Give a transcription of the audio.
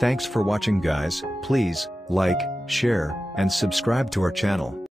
Thanks for watching guys, please, like, share, and subscribe to our channel.